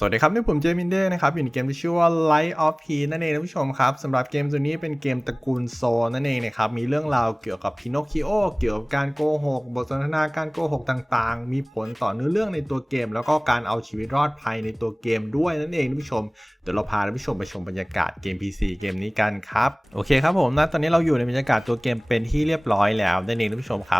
สวัสดีครับนี่ผมเจมินเด้นะครับอยู่ในเกมที่ชื่อว่า Light of P นั่นเองท่านผู้ชมครับสำหรับเกมตัวนี้เป็นเกมตระกูลโซนั่นเองนะครับมีเรื่องราวเกี่ยวกับพินอคคิโอเกี่ยวกับการโกหกบทสนทนาการโกหกต่างๆ มีผลต่อเนื้อเรื่องในตัวเกม แล้วก็การเอาชีวิตรอดภายในตัวเกมด้วยนั่นเองท่านผู้ชมเดี๋ยวเราพาท่านผู้ชมไปชมบรรยากาศเกม PC เกมนี้กันครับโอเคครับผมนะตอนนี้เราอยู่ในบรรยากาศตัวเกมเป็นที่เรียบร้อยแล้วนั่นเองท่านผู้ชมครั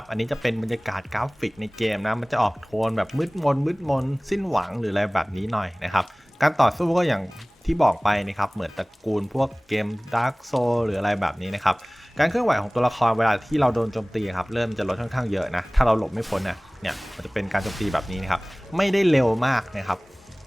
บอันนี้จะเป็นบรรยากาศกราฟิกในเกมนะมันจะออกโทนแบบมืดมนมืดมนสิ้นหวังหรืออะไรแบบนี้หน่อยนะครับ การต่อสู้ก็อย่างที่บอกไปนะครับเหมือนตระกูลพวกเกม Dark Soul หรืออะไรแบบนี้นะครับการเคลื่อนไหวของตัวละครเวลาที่เราโดนโจมตีครับเริ่มจะลดค่อนข้างเยอะนะถ้าเราหลบไม่พ้นนะเนี่ยมันจะเป็นการโจมตีแบบนี้นะครับไม่ได้เร็วมากนะครับ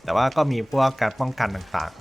แต่ว่าก็มีพวกการป้องกันต่าง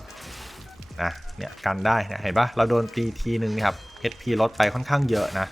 ๆนะเนี่ยกันได้นะเห็นปะเราโดนตีทีนึงนะครับ HP ลดไปค่อนข้างเยอะนะ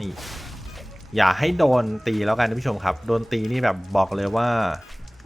นี่อย่าให้โดนตีแล้วกันท่านผู้ชมครับ โดนตีนี่แบบบอกเลยว่า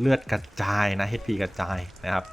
เลือดกระจายนะ HP กระจายนะครับ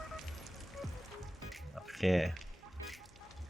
โอเค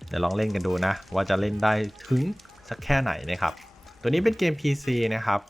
เดี๋ยวลองเล่นกันดูนะ ว่าจะเล่นได้ถึงสักแค่ไหนนะครับ ตัวนี้เป็นเกม PC นะครับ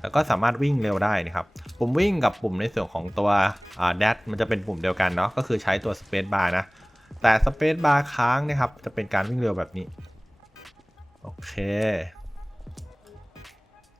แล้วก็สามารถวิ่งเร็วได้นะครับ ปุ่มวิ่งกับปุ่มในส่วนของตัวอ่า dash มันจะเป็นปุ่มเดียวกันเนาะ ก็คือใช้ตัว space bar นะ แต่ space bar ค้างนะครับ จะเป็นการวิ่งเร็วแบบนี้ โอเค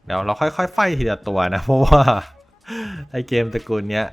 เดี๋ยวเราค่อยๆ ไฟทีละตัวนะ เพราะว่า ไอเกมตระกูลเนี้ย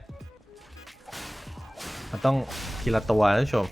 มันต้องทีละตัวนะชม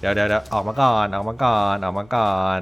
เดี๋ยวเดี๋ยวเดี๋ยวออกมาก่อนออกมาก่อนออกมาก่อน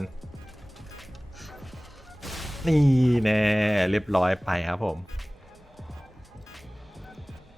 นี่แน่เรียบร้อยไปครับผม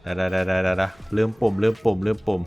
เดี๋ยวเดี๋ยวเดี๋ยวเดี๋ยวเดี๋ยวลืมปุ่มลืมปุ่มลืมปุ่ม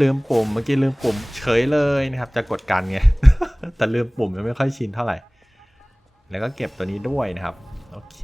ลืมปุ่มเมื่อกี้ลืมปุ่มเฉยเลยนะครับ จะกดกันไง แต่ลืมปุ่มยังไม่ค่อยชินเท่าไหร่ แล้วก็เก็บตัวนี้ด้วยนะครับ โอเค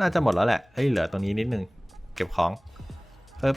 น่าจะหมดแล้วแหละ เฮ้ย เหลือตัวนี้นิดนึง เก็บของปึ๊บ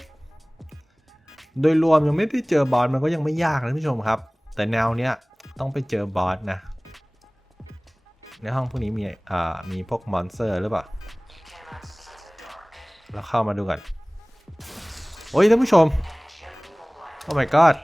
โดยรวมยังไม่ได้เจอบอสมันก็ยังไม่ยากนะท่านผู้ชมครับ แต่แนวเนี้ยต้องไปเจอบอสนะ ในห้องพวกนี้มีอ่ามีพวกมอนสเตอร์หรือเปล่าเราเข้ามาดูกัน โอ้ยท่านผู้ชม โอ้ my god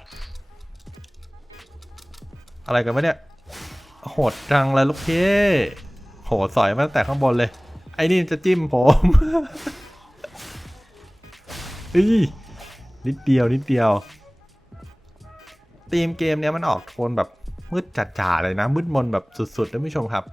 อะไรกันวะเนี่ย โหดจังเลยลูกพี่โหสอยมาตั้งแต่ข้างบนเลย ไอ้นี่จะจิ้มผมเฮ้ยนิดเดียวนิดเดียวธีมเกมเนี้ยมันออกโทนแบบมืดจัดๆเลยนะมืดมนแบบสุดๆท่านผู้ชมครับ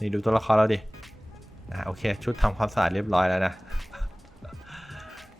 นี่ดูตัวละครเราดิอ่าโอเค ชุดทำความสะอาดเรียบร้อยแล้วนะ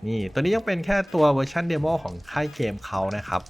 นี่ตัวนี้ยังเป็นแค่ตัวเวอร์ชันเดโมของค่ายเกมเขานะครับ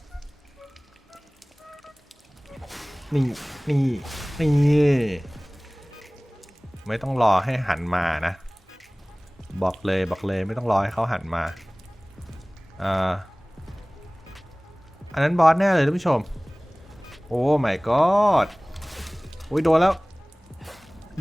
นี่ นี่ นี่ ไม่ต้องรอให้หันมานะ บอกเลยบอกเลยไม่ต้องรอให้เขาหันมาอ่าอันนั้นบอสแน่เลยท่านผู้ชม โอ้ my god โอ้ยโดนแล้ว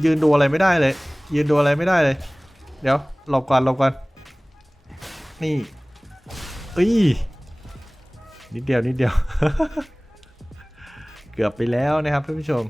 ยืนดูอะไรไม่ได้เลย ยืนดูอะไรไม่ได้เลย เดี๋ยวหลบก่อนหลบก่อนนี่เอ้ยนิดเดียวนิดเดียว เกือบไปแล้วนะครับท่านผู้ชม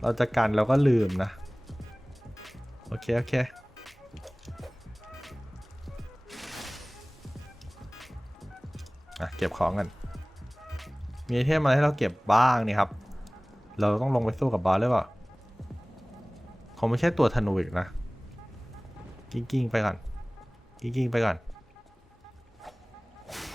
เราจะกันเราก็ลืมนะ โอเค โอเค อะ เก็บของกัน มีไอเทมอะไรให้เราเก็บบ้างนี่ครับ เราต้องลงไปสู้กับบอสหรือเปล่าคงไม่ใช่ตัวธนูอีกนะ กิ้งกิ้งไปก่อน กิ้งกิ้งไปก่อน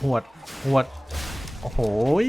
หวด หวด โอ้โหย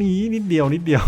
นีนิดเดียวนิดเดียว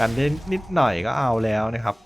กันได้นิดหน่อยก็เอาแล้วนะครับ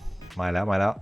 มาแล้วมาแล้ว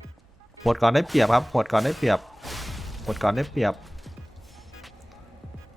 หวดก่อนได้เปรียบครับหวดก่อนได้เปรียบหดก่อนได้เปรียบ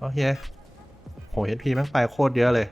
โอเคโห HP แม่งไปโคตรเยอะเลย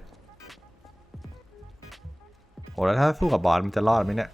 โหแล้วถ้าสู้กับบอสมันจะรอดไหมเนี่ย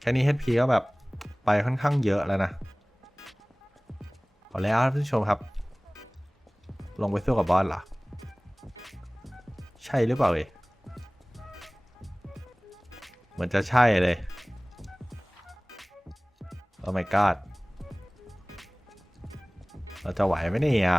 แค่นี้ HP ก็แบบไปค่อนข้างเยอะแล้วนะเอาแล้วท่านผู้ชมครับ ลงไปสู้กับบอสเหรอ ใช่หรือเปล่าเอ่ย เหมือนจะใช่เลย โอ้ my god เราจะไหวไหมเนี่ย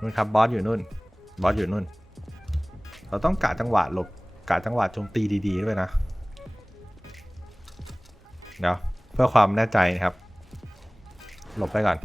นู่นครับบอสอยู่นู่น บอสอยู่นู่น เราต้องกะจังหวะหลบกะจังหวะโจมตีดีๆด้วยนะ เดี๋ยวเพื่อความแน่ใจนะครับ หลบไปก่อน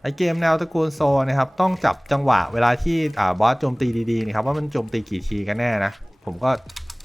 ไอเกมแนวตระกูลโซนะครับต้องจับจังหวะเวลาที่อ่าบอสโจมตีดีๆนะครับว่ามันโจมตีกี่ทีกันแน่นะ ผมก็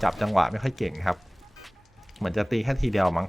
จับจังหวะไม่ค่อยเก่งครับ เหมือนจะตีแค่ทีเดียวมั้ง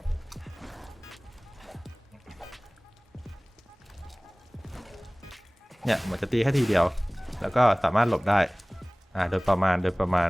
เนี่ยเหมือนจะตีแค่ทีเดียว แล้วก็สามารถหลบได้อ่าโดยประมาณโดยประมาณ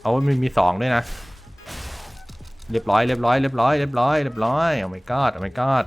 เอามันมีสองด้วยนะ เรียบร้อยเรียบร้อยเรียบร้อยเรียบร้อยเรียบร้อยโอ้ my god โอ้ my god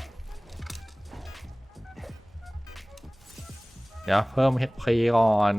ดี๋ยวเพิ่ม HP ก่อน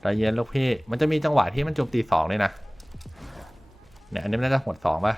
ใจเย็นลูกพี่ มันจะมีจังหวะที่มันโจมตีสองเลยนะ เนี่ยอันนี้มันน่าจะหดสองป่ะ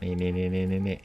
นี่นี่นี่นี่นี่นี่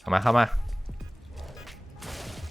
เข้ามาเข้ามา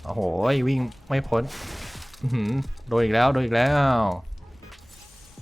โอ้โห วิ่งไม่พ้นโดนอีกแล้ว โดนอีกแล้ว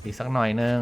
อีกสักหน่อยนึง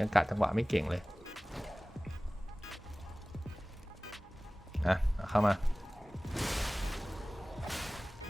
ยังกัดจังหวะไม่เก่งเลยอะเข้ามา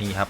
นี่ครับ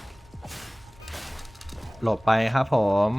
หลบไปครับผม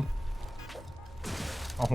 โอ้โห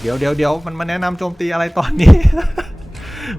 เดี๋ยวเดี๋ยวเดี๋ยวมันมาแนะนำโจมตีอะไรตอนนี้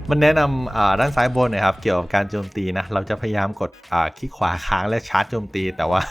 มันแนะนำอ่าด้านซ้ายบนนะครับ เกี่ยวกับการโจมตีนะ เราจะพยายามกดอ่าคลิกขวาค้างและชาร์จโจมตีแต่ว่า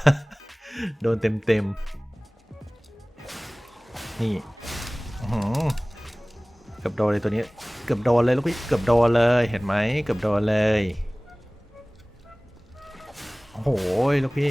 โดนเต็มเต็ม นี่เกือบโดนเลยตัวนี้ เกือบโดนเลยลูกพี่ เกือบโดนเลย เห็นไหมเกือบโดนเลย โอ้โหลูกพี่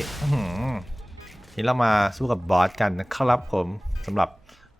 ทีนี้เรามาสู้กับบอสกันนะครับผมสำหรับ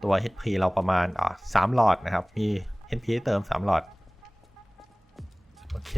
ตัว HP เราประมาณอ่าสามหลอดนะครับ มี HP เติมสามหลอด โอเค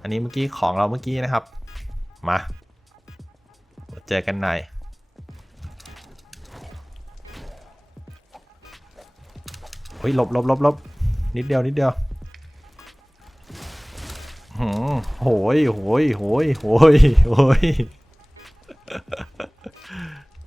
อันนี้เมื่อกี้ของเราเมื่อกี้นะครับ มา เจอกันหน่อยเฮ้ยหลบหลบหลบหลบนิดเดียวนิดเดียวหืมโหยโหยโหยโหยโหย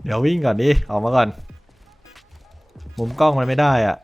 เดี๋ยววิ่งก่อนดิออกมาก่อน มุมกล้องมันไม่ได้อะ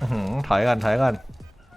อื้อหือถอยก่อนถอยก่อน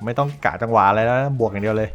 ไม่ต้องกะจังหวะอะไรแล้วบวกอย่างเดียวเลย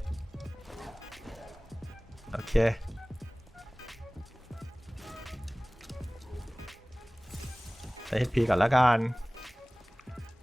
ใส่ HP ก่อนละกัน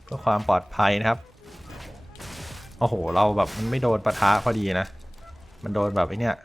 เพื่อความปลอดภัยนะครับ โอ้โห เราแบบมันไม่โดนปะทะพอดีนะ มันโดนแบบไอ้เนี่ย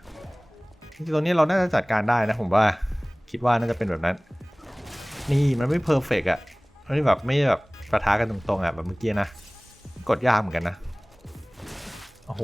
จริงๆตัวนี้เราน่าจะจัดการได้นะผมว่า คิดว่าน่าจะเป็นแบบนั้น นี่มันไม่เพอร์เฟกอะมันไม่แบบไม่แบบปะทะกันตรงๆอะแบบเมื่อกี้นะ กดยากเหมือนกันนะ โอ้โห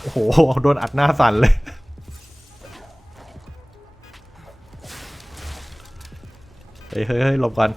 โอ้โห โดนอัดหน้าสั่นเลย เฮ้ยเฮ้ยเฮ้ยหลบก่อน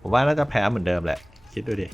ผมว่าน่าจะแพ้เหมือนเดิมแหละ คิดดูดิ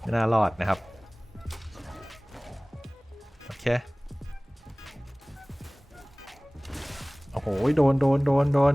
ไม่น่ารอดนะครับ โอเค โอ้โห โดน โดน โดน โดน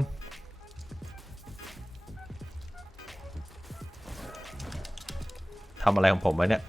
ทำอะไรของผมวะเนี่ย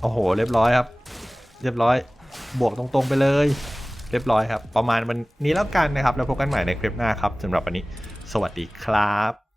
โอ้โห เรียบร้อยครับ เรียบร้อย บวกตรง ๆ ไปเลย เรียบร้อยครับ ประมาณวันนี้แล้วกันนะครับ แล้วพบกันใหม่ในคลิปหน้าครับสำหรับวันนี้ สวัสดีครับ